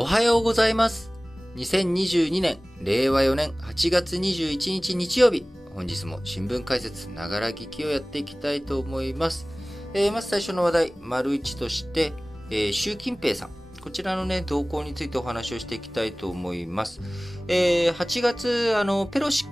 おはようございます。2022年、令和4年8月21日日曜日、本日も新聞解説、ながら聞きをやっていきたいと思います。えーまず最初の話題、丸一として、えー習近平さん。こちらのね、動向についてお話をしていきたいと思います。えー8月、あの、ペロシ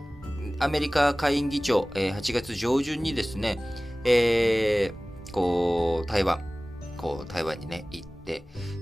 アメリカ下院議長、えー8月上旬にですね、えーこう、台湾、こう、台湾にね、行って、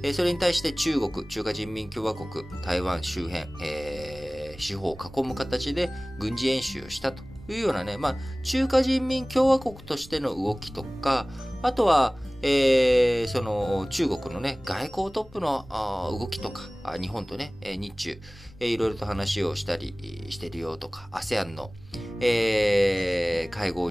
えーそれに対して中国、中華人民共和国、台湾周辺、えー四方を囲む形で軍事演習をしたというようなね、まあ、中華人民共和国としての動きとか、あとは、えーその中国のね、外交トップのあ動きとか、あ日本とね、日中、えーいろいろと話をしたりしてるよとか、ASEAN の、えー会合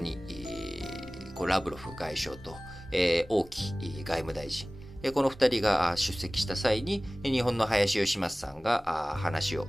に、えーこうラブロフ外相と、えー王毅外務大臣、この二人が出席した際に、日本の林芳正さんが話を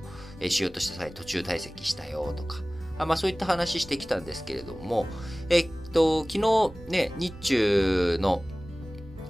しようとした際途中退席したよとか、まあ、そういった話してきたんですけれども、えっと、昨日ね、日中の、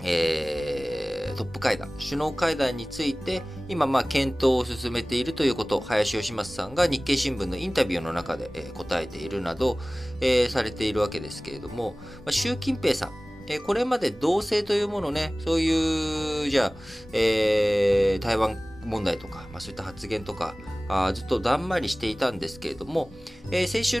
えートップ会談、首脳会談について、今、まあ、検討を進めているということを、林芳正さんが日経新聞のインタビューの中で、え答えているなど、えーされているわけですけれども、まあ、習近平さん、えこれまで同性というものね、そういう、じゃあ、えー台湾問題とか、まあ、そういった発言とか、あずっとだんまりしていたんですけれども、えー先週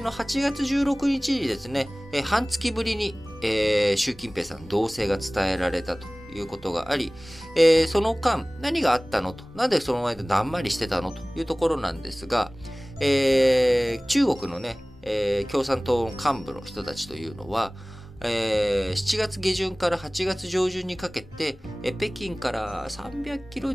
の8月16日にですね、えー半月ぶりに、えー習近平さん同性が伝えられたということがあり、えーその間何があったのと、なんでその間だんまりしてたのというところなんですが、えー中国のね、えー共産党幹部の人たちというのは、えー7月下旬から8月上旬にかけて、えー北京から300キロ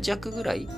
弱ぐらい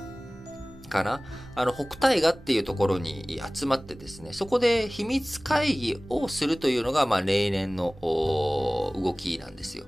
かな？あの、北大河っていうところに集まってですね、そこで秘密会議をするというのが、まあ、例年の動きなんですよ。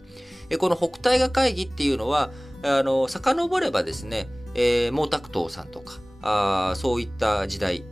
えこの北大河会議っていうのは、あの、遡ればですね、えー毛沢東さんとか、あそういった時代、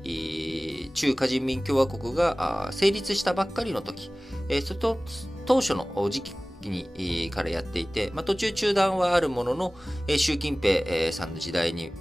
中華人民共和国が成立したばっかりの時、えーそと当初の時期にからやっていて、まあ、途中中断はあるものの、え習近平さんの時代に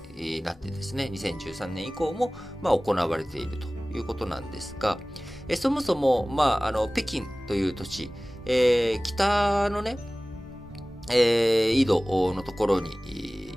なってですね、2013年以降も、まあ、行われているということなんですが、えそもそも、まあ、あの、北京という土地、えー北のね、えー井戸のところに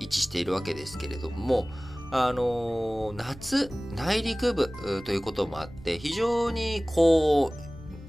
位置しているわけですけれども、あの夏、内陸部ということもあって、非常に高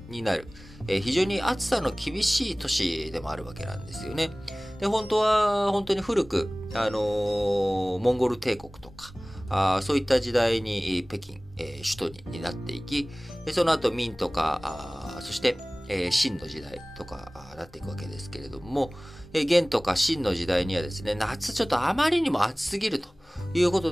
になる、え非常に暑さの厳しい都市でもあるわけなんですよね。で、本当は、本当に古く、あのモンゴル帝国とか、あそういった時代に北京、えー首都になっていき、その後明とか、あそして、えーの時代とかあなっていくわけですけれども、え元とか秦の時代にはですね、夏ちょっとあまりにも暑すぎるということ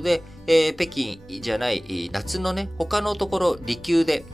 で、えー北京じゃない夏のね、他のところ、離宮で、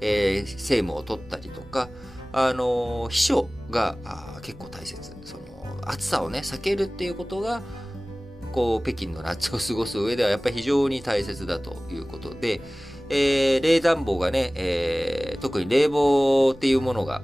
えー政務を取ったりとか、あの秘書が結構大切。その、暑さをね、避けるっていうことが、こう、北京の夏を過ごす上ではやっぱり非常に大切だということで、えー冷暖房がね、えー特に冷房っていうものが、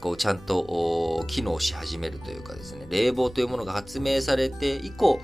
こう、ちゃんと機能し始めるというかですね、冷房というものが発明されて以降、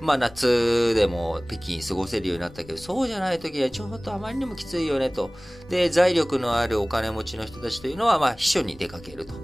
まあ夏でも北京過ごせるようになったけど、そうじゃない時はちょっとあまりにもきついよねと。で、財力のあるお金持ちの人たちというのは、まあ秘書に出かけると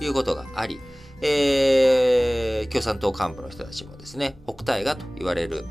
いうことがあり、えー共産党幹部の人たちもですね、北大河と言われる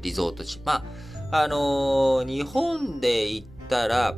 リゾート地。まあ、あのー日本で言ったら、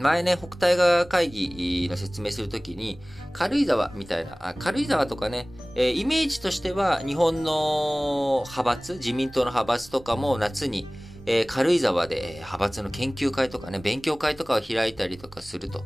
前ね、北大河会議の説明するときに、軽井沢みたいな、あ軽井沢とかね、えーイメージとしては日本の派閥、自民党の派閥とかも夏に、えー軽井沢で派閥の研究会とかね、勉強会とかを開いたりとかすると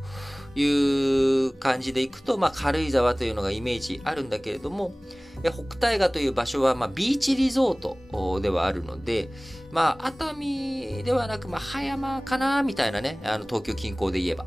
いう感じでいくと、まあ軽井沢というのがイメージあるんだけれども、え北大河という場所は、まあビーチリゾートではあるので、まあ熱海ではなく、まあ葉山かなみたいなね、あの東京近郊で言えば。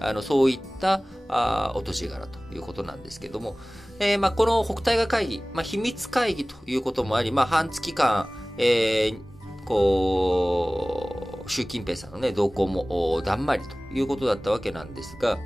あのそういったあお土地柄ということなんですけども、えーまあ、この北大河会議、まあ、秘密会議ということもあり、まあ、半月間、えーこう、習近平さんのね、動向もだんまりということだったわけなんですが、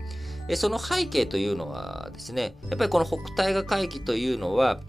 その背景というのはですね、やっぱりこの北大河会議というのは、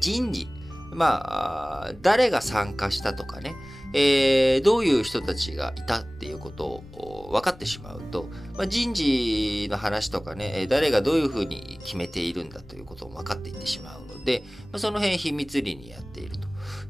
人事、まあ、誰が参加したとかね、えー、どういう人たちがいたっていうことを分かってしまうと、まあ、人事の話とかね、誰がどういうふうに決めているんだということも分かっていってしまうので、ま、その辺秘密裏にやっていると。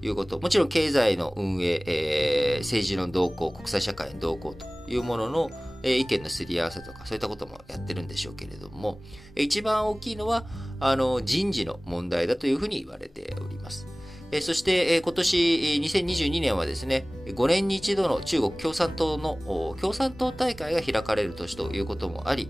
いうこと。もちろん経済の運営、えー、政治の動向、国際社会の動向というものの、えー、意見のすり合わせとか、そういったこともやってるんでしょうけれども、一番大きいのは、あの、人事の問題だというふうに言われております。えそして、え今年2022年はですね、5年に一度の中国共産党の共産党大会が開かれる年ということもあり、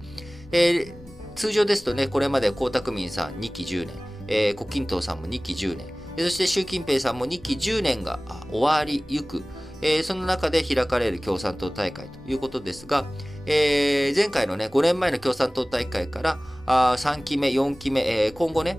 え通常ですとね、これまで江沢民さん2期10年、え、胡錦涛さんも2期10年、そして習近平さんも2期10年が終わりゆく、えー、その中で開かれる共産党大会ということですが、えー、前回のね、5年前の共産党大会からあ3期目、4期目、えー、今後ね、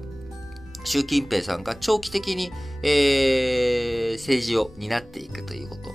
習近平さんが長期的に、えー、政治を担っていくということ。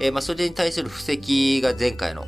えー、まあ、それに対する布石が前回の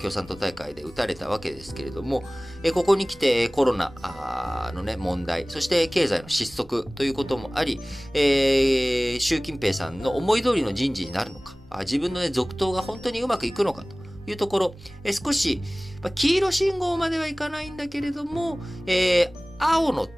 共産党大会で打たれたわけですけれども、えー、ここに来てコロナのね、問題、そして経済の失速ということもあり、えー、習近平さんの思い通りの人事になるのか、あ自分のね、続投が本当にうまくいくのかというところ、え少し、まあ、黄色信号まではいかないんだけれども、え青の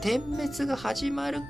点滅が始まる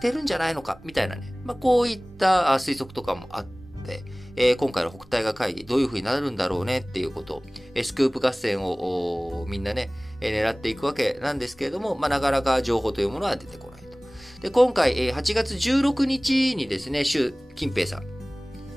てるんじゃないのか、みたいなね。まあ、こういった推測とかもあって、でえー、今回の北大河会議、どういう風になるんだろうねっていうこと、えー、スクープ合戦をみんなね、えー、狙っていくわけなんですけれども、まあ、なかなか情報というものは出てこないと。で、今回、えー、8月16日にですね、習近平さん、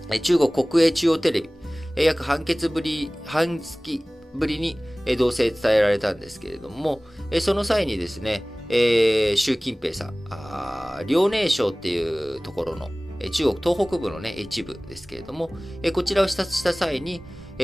えー、中国国営中央テレビ、えー、約半月ぶり、半月ぶりに、えー、同棲伝えられたんですけれども、えー、その際にですね、えー、習近平さん、あ遼寧省っていうところの、中国東北部のね、一部ですけれども、こちらを視察した際に、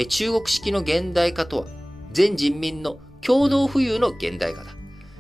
中国式の現代化とは、全人民の共同富裕の現代化だ。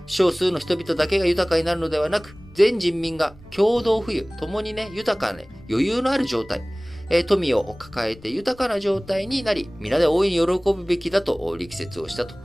少数の人々だけが豊かになるのではなく、全人民が共同富裕、共にね、豊かね、余裕のある状態、え富を抱えて豊かな状態になり、皆で大いに喜ぶべきだと力説をしたと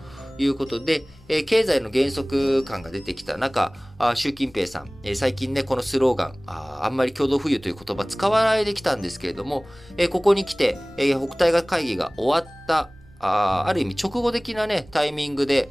いうことで、え経済の減速感が出てきた中、あ習近平さん、え最近ね、このスローガンあ、あんまり共同富裕という言葉使わないできたんですけれども、えここに来て、え北大学会議が終わった、あある意味直後的なね、タイミングで、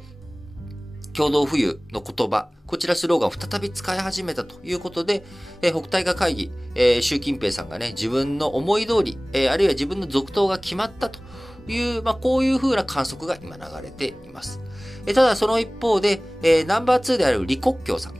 共同富裕の言葉、こちらスローガンを再び使い始めたということで、え北大河会議、えー、習近平さんがね、自分の思い通り、えー、あるいは自分の続投が決まったという、まあ、こういう風な観測が今流れています。えただその一方で、えー、ナンバー2である李克強さん。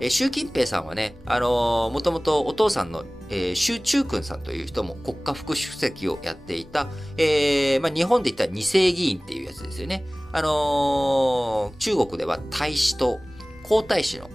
えー、習近平さんはね、あのー、もともとお父さんの、えー、習中君さんという人も国家副主席をやっていた、えー、まあ、日本で言ったら二世議員っていうやつですよね。あのー、中国では大使党、皇太子の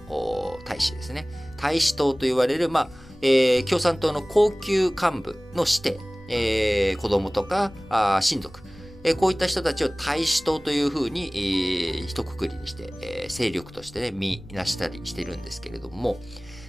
大使ですね。大使党と言われる、まあ、えー、共産党の高級幹部の指定、えー、子供とかあ親族、えー、こういった人たちを大使党というふうに、えー、一括りにして、えー、勢力としてね、見なしたりしてるんですけれども、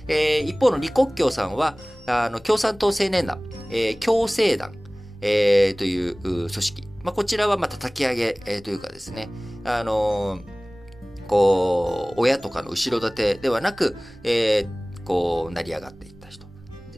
えー、一方の李克強さんは、あの、共産党青年団、えー、共生団、えー、という組織。まあ、こちらは、まあ、叩き上げ、えー、というかですね、あのー、こう、親とかの後ろ盾ではなく、えー、こう、成り上がっていった人。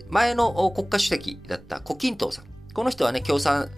前の国家主席だった胡錦涛さん。この人はね、共産、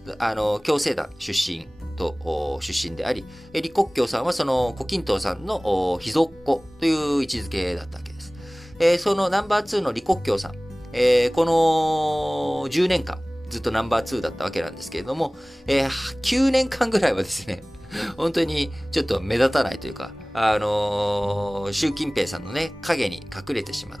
あの、共生団出身と、出身であり、李克強さんはその胡錦涛さんの秘蔵っ子という位置づけだったわけです。えー、そのナンバー2の李克強さん、えー、この10年間、ずっとナンバー2だったわけなんですけれども、えー、9年間ぐらいはですね、本当にちょっと目立たないというか、あのー、習近平さんのね、影に隠れてしまっ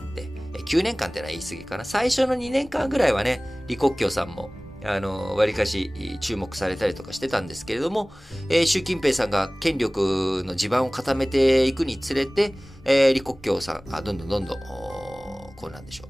て、9年間ってのは言い過ぎかな。最初の2年間ぐらいはね、李克強さんも、あの、割かし注目されたりとかしてたんですけれども、えー、習近平さんが権力の地盤を固めていくにつれて、えー、李克強さん、あどんどんどんどん、こうなんでしょ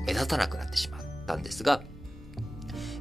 う、目立たなくなってしまったんですが、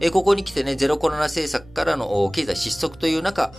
えここに来てね、ゼロコロナ政策からの経済失速という中、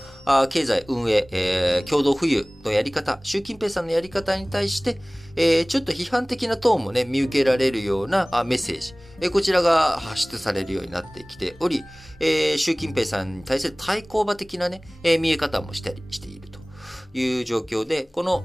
経済運営、えー、共同富裕のやり方、習近平さんのやり方に対して、えー、ちょっと批判的なトーンもね、見受けられるようなメッセージ、えー、こちらが発出されるようになってきており、えー、習近平さんに対する対抗馬的なね、えー、見え方もしたりしているという状況で、この、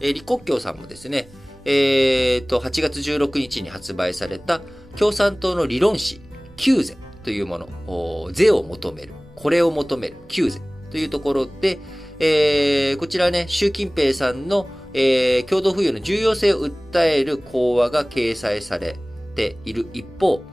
えー、李克強さんもですね、えー、と、8月16日に発売された共産党の理論誌、旧ゼというもの、税を求める、これを求める、旧ゼというところで、えー、こちらね、習近平さんの、えー、共同富裕の重要性を訴える講話が掲載されている。一方、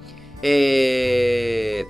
え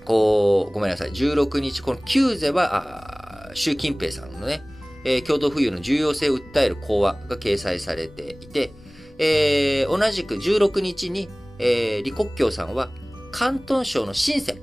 ー、こう、ごめんなさい、16日、この旧ゼは、習近平さんのね、えー、共同富裕の重要性を訴える講話が掲載されていて、えー、同じく16日に、えー、李克強さんは、広東省の深セン、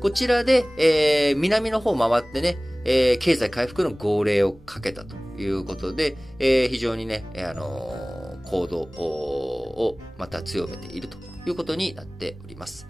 こちらで、えー、南の方を回ってね、えー、経済回復の号令をかけたということで、えー、非常にね、あのー、行動をまた強めているということになっております。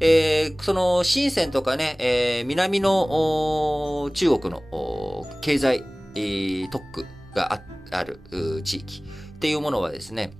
えー、その、深センとかね、えー、南の中国の経済えー、特区がある地域っていうものはですね、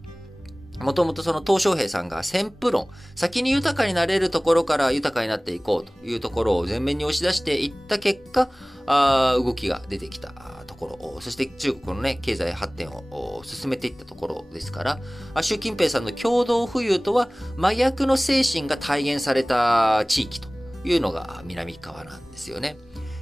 もともとその東小平さんが先プ論、先に豊かになれるところから豊かになっていこうというところを前面に押し出していった結果、あ動きが出てきたところ、そして中国のね、経済発展を進めていったところですから、習近平さんの共同富裕とは真逆の精神が体現された地域というのが南側なんですよね。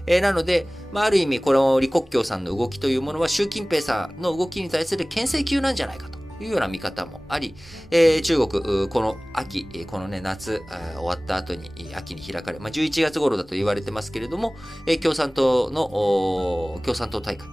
えー、なので、まあ、ある意味、この李克強さんの動きというものは、習近平さんの動きに対する牽制級なんじゃないかというような見方もあり、えー、中国、この秋、このね、夏、終わった後に、秋に開かれ、まあ、11月頃だと言われてますけれども、えー、共産党の、共産党大会、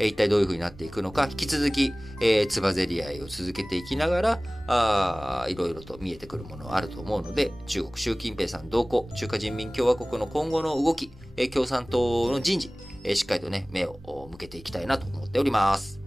え一体どういう風になっていくのか、引き続き、えー、つばぜり合いを続けていきながら、あいろいろと見えてくるものあると思うので、中国習近平さん同行、中華人民共和国の今後の動き、えー、共産党の人事、えー、しっかりとね、目を向けていきたいなと思っております。